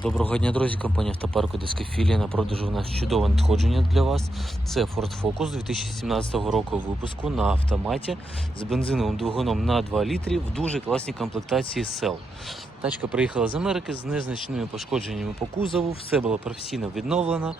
Доброго дня, друзі. Компанія автопарку Дискофілія на продажу у нас чудове надходження для вас. Це Ford Focus 2017 року випуску на автоматі з бензиновим двигуном на 2 літрі в дуже класній комплектації Cell. Тачка приїхала з Америки з незначними пошкодженнями по кузову. Все було професійно відновлено.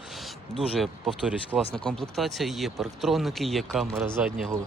Дуже повторюсь, класна комплектація. Є парктроники, є камера заднього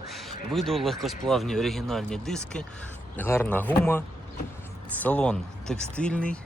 виду, легкосплавні оригінальні диски, гарна гума, салон текстильний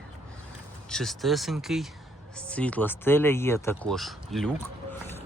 чистесенький, світла стеля, є також люк.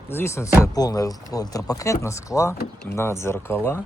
Звісно, це повний електропакет на скла, на дзеркала.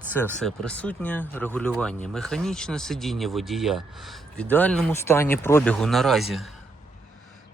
Це все присутнє, регулювання механічне, сидіння водія в ідеальному стані. Пробігу наразі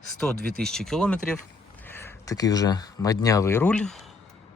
102 тисячі кілометрів. Такий вже маднявий руль.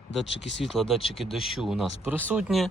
Датчики світла, датчики дощу у нас присутні.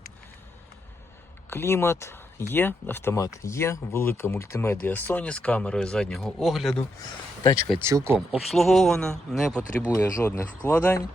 Клімат є, автомат є, велика мультимедіа Sony з камерою заднього огляду. Тачка цілком обслугована, не потребує жодних вкладань.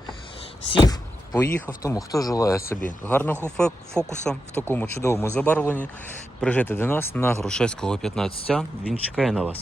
Сів, поїхав. Тому хто желає собі гарного фокуса в такому чудовому забарвленні, приїжджайте до нас на Грушевського 15. Він чекає на вас.